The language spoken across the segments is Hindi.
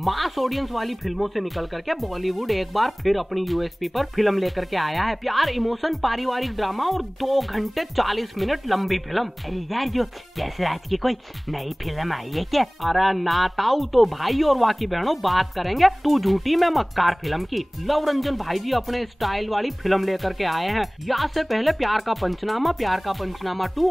मास ऑडियंस वाली फ़िल्मों से निकल करके बॉलीवुड एक बार फिर अपनी यूएसपी पर फ़िल्म लेकर के आया है। प्यार इमोशन पारिवारिक ड्रामा और दो घंटे चालीस मिनट लंबी फ़िल्म। अरे यार जो राज की कोई नई फ़िल्म आई है क्या? अरे नाताऊ तो भाई और वाकी बहनों बात करेंगे तू झूठी में मक्कार फ़िल्म की। लव रंजन भाई जी अपने स्टाइल वाली फ़िल्म लेकर के आए हैं। यहाँ से पहले प्यार का पंचनामा प्यार का पंचनामा टू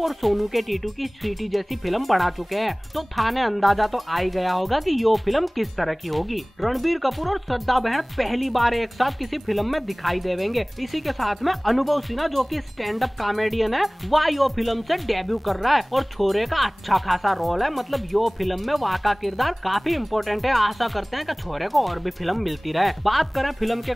और सोनू के टीटू की स्वीटी जैसी फ़िल्म बना चुके हैं। तो थाने अंदाज़ा तो आ ही गया होगा की यो फ़िल्म किस तरह की होगी। रणबीर कपूर और श्रद्धा बहन पहली बार एक साथ किसी फ़िल्म में दिखाई देवेंगे। इसी के साथ में अनुभव सिन्हा, जो कि स्टैंड अप कॉमेडियन है, वह यो फ़िल्म से डेब्यू कर रहा है और छोरे का अच्छा खासा रोल है। मतलब यो फ़िल्म में वहाँ का किरदार काफ़ी इम्पोर्टेंट है। आशा करते हैं कि छोरे को और भी फ़िल्म मिलती रहे। बात करें फ़िल्म के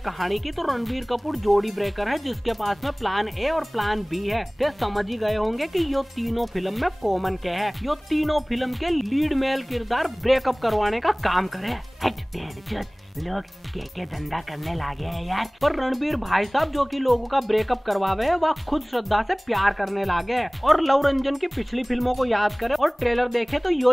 कहानी की तो रणबीर कपूर जोड़ी ब्रेकर है, जिसके पास में प्लान ए और प्लान बी है। तो समझ ही गए होंगे कि यो तीनों फ़िल्म में कॉमन क्या है। यो तीनों फ़िल्म के लीड मेल किरदार ब्रेकअप करवाने का काम करे। Hey, man, just लोग के के धंधा करने लगे हैं यार। पर रणबीर भाई साहब जो कि लोगों का ब्रेकअप करवावे है, वह खुद श्रद्धा से प्यार करने लागे और लव रंजन की पिछली फ़िल्मों को याद करे और ट्रेलर देखे तो यो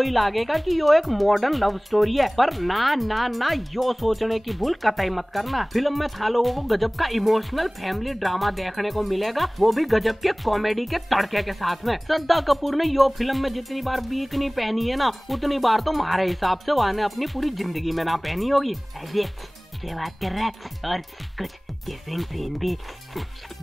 ही लागेगा कि यो एक मॉडर्न लव स्टोरी है। पर ना ना ना, यो सोचने की भूल कतई मत करना। फ़िल्म में था लोगों को गजब का इमोशनल फैमिली ड्रामा देखने को मिलेगा, वो भी गजब के कॉमेडी के तड़के के साथ में। श्रद्धा कपूर ने यो फ़िल्म में जितनी बार बीकनी पहनी है ना, उतनी बार तो हमारे हिसाब से वह अपनी पूरी ज़िंदगी में ना पहनी होगी। ये से बात कर रहा है और कुछ किसिंग सीन भी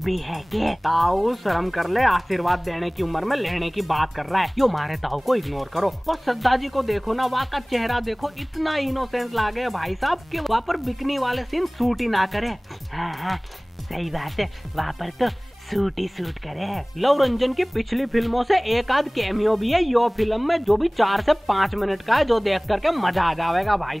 भी है के ताऊ शर्म कर ले आशीर्वाद देने की उम्र में लेने की बात कर रहा है। यो मारे ताऊ को इग्नोर करो। और श्रद्धा जी को देखो ना वहाँ का चेहरा देखो इतना इनोसेंस लागे भाई साहब कि वहाँ पर बिकनी वाले सीन सूट ही ना करे। हाँ हाँ सही बात है। वहाँ पर तो सूट ही सूट करे। है लव रंजन की पिछली फ़िल्मों से एक आध कैमियो भी है। यो फ़िल्म में जो भी चार से पाँच मिनट का है, जो देख करके मज़ा आ जाएगा भाई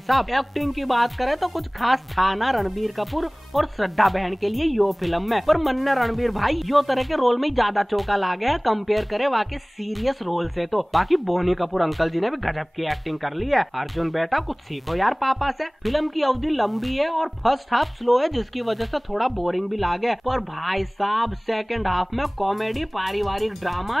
साहब। एक्टिंग की बात करें तो कुछ खास था ना रणबीर कपूर और श्रद्धा बहन के लिए यो फ़िल्म में। पर मन्ने रणबीर भाई, यो तरह के रोल में ज़्यादा चौका लागे है कंपेयर करे वाके सीरियस रोल से तो। बाकी बोनी कपूर, अंकल जी ने भी गजब की एक्टिंग कर ली है। अर्जुन बेटा, कुछ सीखो यार पापा से। फ़िल्म की अवधि लंबी है और फ़र्स्ट हाफ़ स्लो है, जिसकी वजह से थोड़ा बोरिंग भी लागे। पर भाई साहब सेकेंड हाफ़ में कॉमेडी पारिवारिक ड्रामा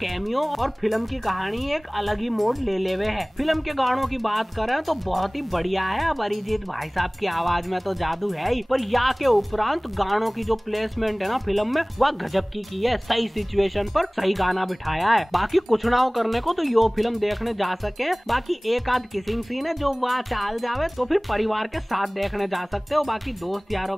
कैमियो और फ़िल्म की कहानी एक अलग ही मोड ले ले हुए है। फ़िल्म के गानों की बात करें तो बहुत ही बढ़िया है अब अरिजीत भाई साहब की आवाज़ में तो जादू है ही। पर या के उपरांत गानों की जो प्लेसमेंट है ना फ़िल्म में, वह गजब की की है, सही सिचुएशन पर सही गाना बिठाया है। बाकी कुछ ना हो करने को तो यो फ़िल्म देखने जा सके। बाकी एक आध किसिंग सीन है जो वह चाल जावे तो फिर परिवार के साथ देखने जा सकते हो। बाकी दोस्त यारों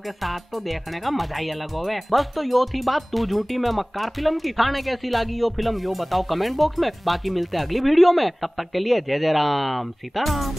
के साथ तो देखने का मज़ा ही अलग हो बस तो यो थी बात, तू झूठी में मक्कार फ़िल्म की खाने कैसी लगी यो फ़िल्म, यो बताओ कमेंट बॉक्स में। बाकी मिलते हैं अगली वीडियो में। तब तक के लिए जय जय राम, सीताराम।